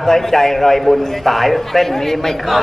พี่นะพระป่ารอยฟ้าสายใจรอยบุญสายเส้นนี้ไม่ขาด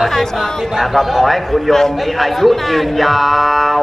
นะก็ขอให้คุณโยมมีอายุยืนยาว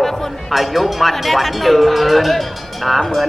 อายุมั่นขวัญยืนนะเหมือน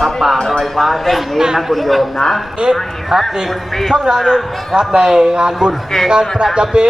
พระป่ารอยฟ้าเส้นนี้นะคุณโยมนะอีกครับอีกช่องทางหนึ่งครับในงานบุญ งานประจำปี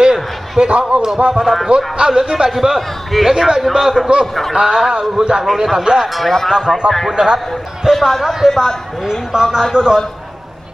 ปีทององค์หลวงพ่อพระธรรมพุทธเอ้าเหลือกี่แบบกี่เบอร์เหลือกี่แบบกี่เบอร์คุณครูอ่าคุณครูจากโรงเรียนต่างแยกนะครับต้องขอขอบคุณนะครับเทบาทครับเทบาทถิงต่อการกุศล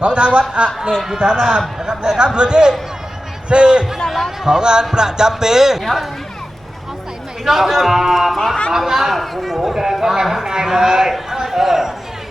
ของทางวัดอเนกกิธารามนะครับในครับพื้นที่สี่ของงานประจำปีเอาใส่ใหม่อีกรอบหนึ่งมามามาคุณหนูเดินเข้าไปข้างในเลยเออ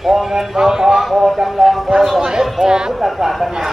โพเงินโพทองโพจำลองโพสมมติโพพุทธศาสนา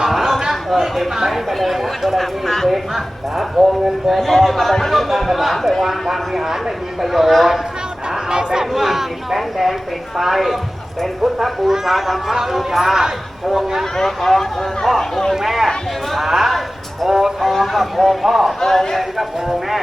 เออติดแบงค์ไปเลยนะคนละยี่สิบนะโพเงินโพทองมาไปที่การขนานไปวางทางวิหารไม่มีประโยชน์นะเอาแบงค์ยี่สิบแบงค์แดงติดไป เป็นพุทธบูชาธรรมบูชาโพเงินโพทองโพพ่อโพแม่นะโพทองก็โพพ่อโพเงินก็โพแม่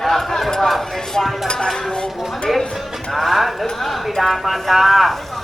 อ่เขาเรียกว่าเป็นความกตัญญูบุญทิศนะนึกถึงบิดามารดา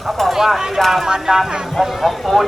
เขาบอกว่าบิดามารดาเป็นองค์ของบุญ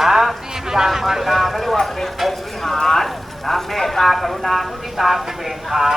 นะบิดามารดาเขาเรียกว่าเป็นองค์วิหารนะเมตตากรุณามุทิตาสุเบกขา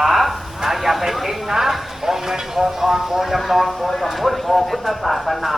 นะอย่าไปทิ้งนะโองเงินโคทองโคจำลองโคสมมุติโคพุทธศาสนา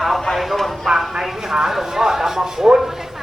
เอาไปโน่นปักในวิหารหลวงพ่อธรรมพุทธ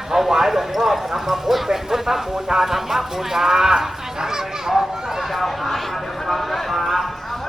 ถวายหลวงพ่อธรรมพุทธเป็นพุทธบูชาธรรมบูชานะเงินทองของข้าพเจ้าหามาเป็นความลำบา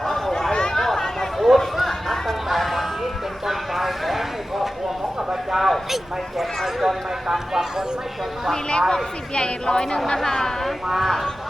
ขอถวายหลวงพ่อธรรมพุทธนับตั้งแต่วันนี้เป็นต้นไปขอให้ครอบครัวของข้าพเจ้า ไม่เจ็บไม่จนไม่ต่ำกว่าคนไม่จนกว่ามีเลขหกสิบใหญ่ร้อยหนึ่งนะคะ มา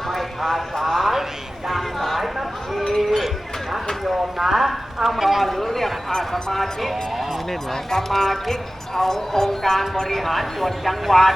ไม่ขาดสายดังสายนักทีนะคุณโยมนะ เอามาหรือ เรียกอาสมาชิกสมาชิกเอาองค์การบริหารส่วนจังหวัด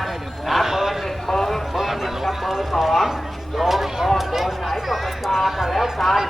นะเบอร์หนึ่งเบอร์เบอร์หนึ่งกับเบอร์สองโยมพอเบอร์ไหนก็ไปกากันแล้วกัน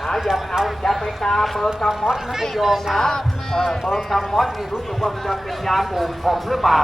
นะอย่าเอาอย่าไปกาเบอร์กามอดนะคุณโยมนะเออเบอร์กามอดนี่รู้สึกว่ามันจะเป็นยาปลูกผมหรือเปล่า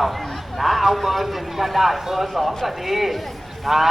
นะเอาเบอร์หนึ่งก็ได้เบอร์สองก็ดีนะ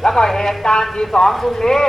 แล้วก็เหตุการณ์ที่สองพรุ่งนี้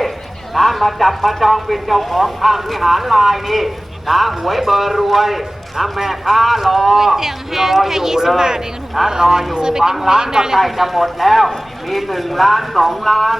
นะมาจับมาจองเป็นเจ้าของทางวิหารลายนี่นะหวยเบอร์รวยนะแม่ค้ารอเตียงแห้รงอแค่อยู่20เลบายทเองนะนะรออยู่ซื้อไปบางร้านกิก็นเองได้เลยใกล้จะหมดแล้ว มีหนึ่งล้านสองล้าน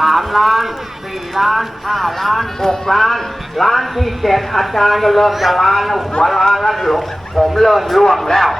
สามล้านสี่ล้านห้าล้านหกล้าน ล้านที่เจ็ดอาจารย์ก็เริ่มจะล้านแล้วหัวล้านแล้วหลวงผมเริ่มร่วงแล้ว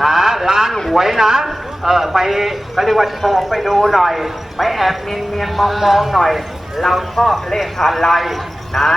นะร้านหวยนะ เออไปเขาเรียกว่าโชว์ไปดูหน่อย ไปแอบเนียนเนียนมองมองๆหน่อย เราชอบเลขอะไรนะ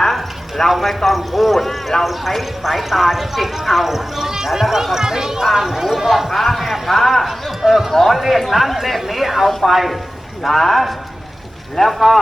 เราไม่ต้องพูด เราใช้สายตาจิกเอา แล้วก็กระซิบข้างหูพ่อค้าแม่ค้าเออขอเลขนั้นเลขนี้เอาไปนะแล้วก็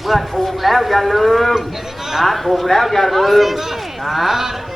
เมื่อถูกแล้วอย่าลืมนะถูกแล้วอย่าลืมนะ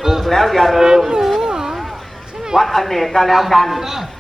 ถูกแล้วอย่าลืม วัดอเนกก็แล้วกัน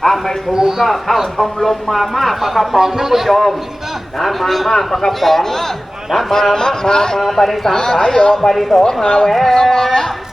ถ้าไม่ถูกก็เข้าชมรมมาม่าปลากระป๋องนะคุณโยมนะมาม่าปลากระป๋องนะมามะมามาปฏิสังขายโยปฏิโสมาแวะ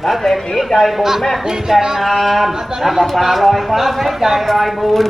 นะเศรษฐีใจบุญแม่คุณใจงามนะปลาปลาลอยฟ้าแม่ใจลอยบุญ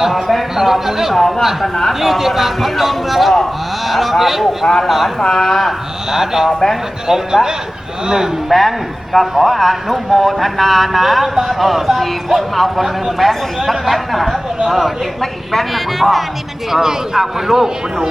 ต่อแบงค์ต่อบุญต่อวาสนาต่อบารมีเอาคุณพ่อนะพาลูกพาหลานมานะต่อแบงค์คนละหนึ่งแบงค์ก็ขออนุโมทนานะเออสี่คนเอาคนหนึ่งแบงค์อีกสักแบงค์นะเอออีกไม่อีกแบงค์นะคุณพ่อเออเอาคุณลูกคุณหนู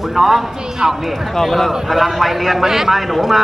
คุณน้องเอานี่เออกำลังวัยเรียนมานี่มาหนูมา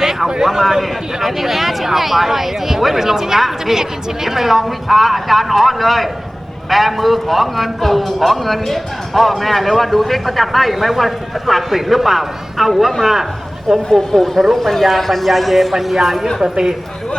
เด็กเอาหัวมาเนี่ยจะได้เรียนเอาไปโอ้ยไปลงนะนี่เดี๋ยวไปลองวิชาอาจารย์ออสเลยแบมือขอเงินปู่ขอเงินพ่อแม่เลยว่าดูสิเขาจะให้ไหมว่าศัดิ์สิทธิ์หรือเปล่า เอาหัวมา องค์ปู่ปู่ทรุปัญญาปัญญาเยปัญญายุสติ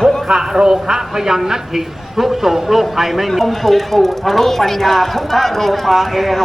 ทุกขะโรคะพยังนัตถิทุกโศกโรคภัยไม่มีองค์ปู่ปู่ทรุปัญญาพุทธโรปาเอโร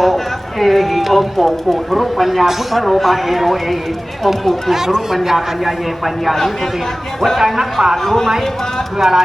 เอหิองค์ปู่ปู่ทรุปัญญาพุทธโรปาเอโรเอหิองค์ปู่ปู่ทรุปัญญาปัญญาเยปัญญายุสติหัวใจนักปราชญ์รู้ไหมคืออะไร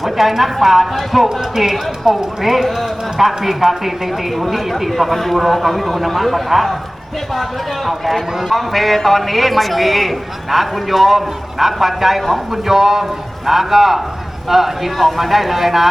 หัวใจนักปราชญ์สุจิตปุริกาปีกาติติติอุนิอิติสปัญญูโรกวิทูนมัสปะทะ เอาแกมือท้องเพตอนนี้ไม่มีนะคุณโยมนะปัจจัยของคุณโยมนะก็เออหยิบออกมาได้เลยนะ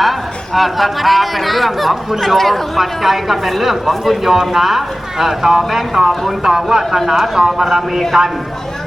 อ่าศรัทธาเป็นเรื่องของคุณโยม ปัจจัยก็เป็นเรื่องของคุณโยมนะเออต่อแบงค์ต่อบุญต่อวาสนาต่อบารมีกัน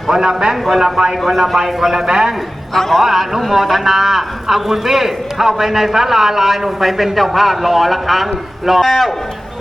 คนละแบงค์คนละใบคนละใบคนละแบงค์ก็ ขออนุโมทนาเอาคุณพี่เข้าไปในศาลาลายนุ่นไปเป็นเจ้าภาพรอละครั้งรอแล้ว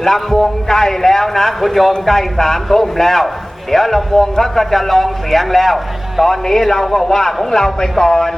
ลำวงใกล้แล้วนะ คุณโยมใกล้สามทุ่มแล้ว เดี๋ยวลำวงเขาก็จะลองเสียงแล้ว ตอนนี้เราก็ว่าของเราไปก่อน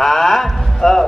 นะเออ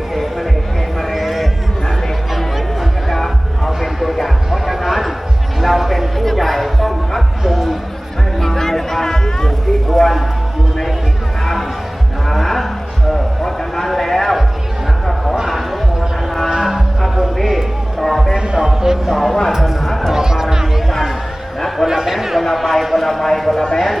คุณต่อวาสนาต่อบารมีกันนะคนละแบงค์คนละใบคนละใบคนละแบงค์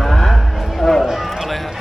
นะเออเอาเลยครับ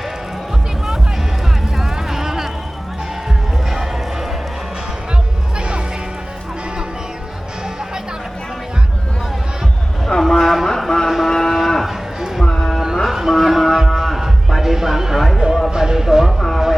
อามามะมามามามะมามาปฏิสังขายโยปฏิโสมาแว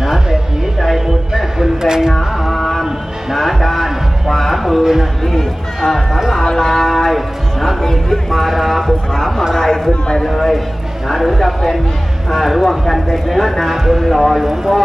นะเศรษฐีใจบุญแม่คุณใจงามนะด้าน ขวามือนะที่อ่าราลาลายนะมีทิพมาราบุขามาไรขึ้นไปเลยนะหรือจะเป็นร่วมกันเป็นเนื้อนาบุญหล่อหลวงพ่อ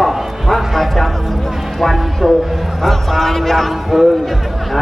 พระประจำวันศุกร์พระปางลำพึง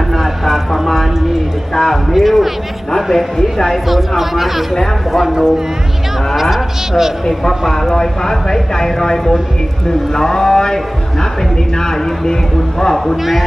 นะหน้าตาประมาณ 29 นิ้วนะเศรษฐีใจบุญเอามาอีกแล้วพ่อหนุ่มนะเออติดพระป่าลอยฟ้าใสใจรอยบุญอีกหนึ่งร้อยนะเป็นดีนายินดีคุณพ่อคุณแม่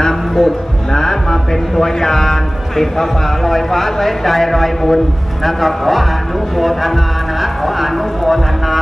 นำบุตรนะมาเป็นตัวอย่างติดพระป่าลอยฟ้าใสใจรอยบุญนะก็ขออนุโมทนานะขออนุโมทนา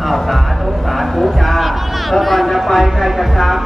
เอาสาธุ สาธุจ้าเออก่อนจะไปใครจะกลับ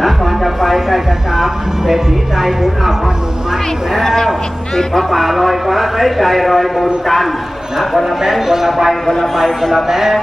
นะก่อนจะไปใครจะกลับเศรษฐีใจบุญเอาพ่อหนุ่มมาอีกแล้วติดพระป่าลอยฟ้าใช้ใจลอยบนกันนะคนละแบงคนละใบคนละใบคนละแบง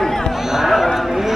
นะวันนี้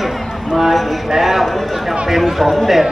มาอีกแล้วจะเป็นสมเด็จ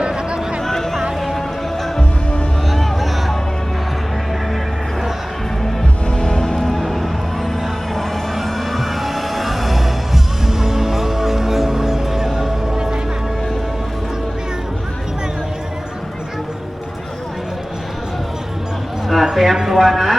เตรียมตัวนะ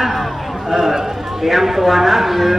เออเตรียมตัวนะคือ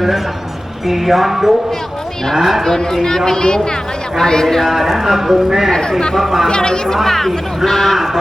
ตีย้อนยุคนะดนตรีย้อนยุคใกล้เวลานะเอาคุณแม่ติดพระบาทพระบาทติดห้าใบ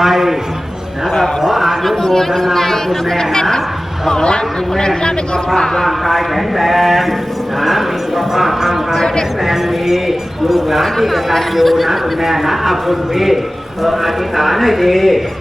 นะครับขออนุโมทนานะคุณแม่นะขอให้คุณแม่มีสุขภาพร่างกายแข็งแรง นะมีสุขภาพร่างกายแข็งแรงมีลูกหลานที่กตัญญูนะคุณแม่นะอาคุณพี่เอออธิษฐานให้ดี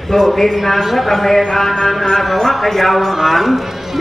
โชคดินนางวัตเมธานานาสวัคยาวหัน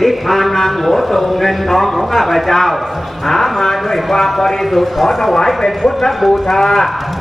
นิพพานังโหตูเงินทองของข้าพเจ้า หามาด้วยความบริสุทธิ์ขอถวายเป็นพุทธบูชา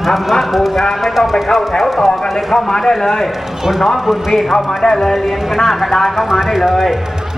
ธรรมบูชาไม่ต้องไปเข้าแถวต่อกันเลยเข้ามาได้เลย คุณน้องคุณพี่เข้ามาได้เลยเรียนหน้ากระดานเข้ามาได้เลย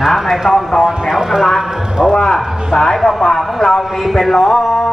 นะไม่ต้องต่อแถวกลังเพราะว่าสายกระป่าของเรามีเป็นร้อย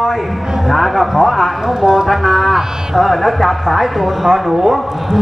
นะก็ขออนุโมทนา เออแล้วจับสายสูตรขอหนู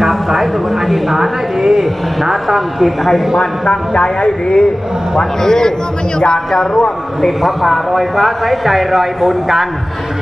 จับสายสูตรอธิษฐานให้ดี นะตั้งจิตให้มั่นตั้งใจให้ดี วันนี้อยากจะร่วมติดพระป่ารอยฟ้าใช้ใจรอยบุญกัน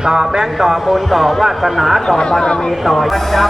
ต่อแบงต่อบุญต่อวาสนาต่อบารมีต่อประจำ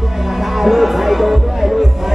ลูกใครดูด้วยลูกใคร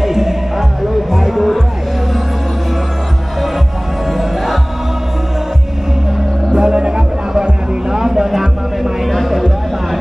อ่าลูกใครดูด้วยเดินเลยนะครับเวลาเดินาดีเนาะเดินทางมาใหม่ๆนะหนึ่งร้อยบาท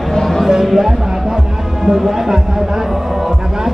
หนึ่งร้อยบาทเท่านั้นหนึ่งร้อยบาทเท่านั้นนะครับ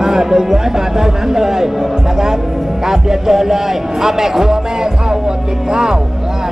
อ่าหนึ่งร้อยบาทเท่านั้นเลยนะครับการเรียนเชิญเลยเอาแม่ครัวแม่เข้าอดกินข้าว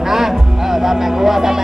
นะเออถ้าแม่ครัวถ้าแม่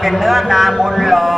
เป็นเนื้อนาบุญหล่อ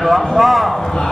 หลวงพ่อ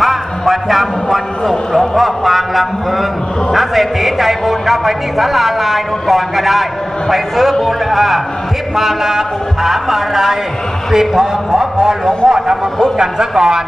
พระประจำวันศุกร์หลวงพ่อปางลำพึงนะเศรษฐีใจบุญเข้าไปที่ศาลาลายนู่นก่อนก็ได้ ไปซื้อบุญอ่าทิพมาลาบุญถามอะไรปิดทองขอพรหลวงพ่อธรรมพุทธกันซะก่อน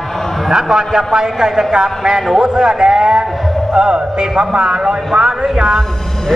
นะก่อนจะไปใกล้จะกลับแม่หนูเสื้อแดง เออติดพระป่าลอยฟ้าหรือยัง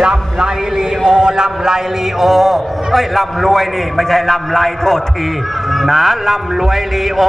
ลำไรลีโอลำไรลีโอ เอ้ยลำรวยนี่ ไม่ใช่ลำไรโทษทีนะลำรวยลีโอ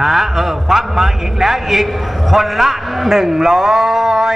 นะเออฟักมาอีกแล้วอีก คนละหนึ่งร้อย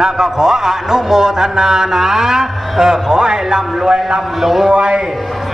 นะก็ขออนุโมทนานะ เออขอให้ร่ำรวยร่ำรวย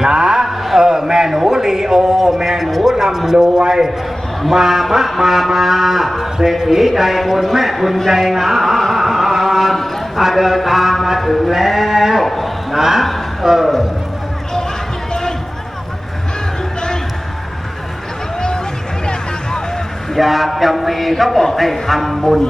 นะเออแม่หนูลีโอ แม่หนูร่ำรวยมามะมามาเศรษฐีใจบุญแม่คุณใจงามอะเดินทางมาถึงแล้ว นะ เอออยากจะมีก็บอกให้ทำบุญ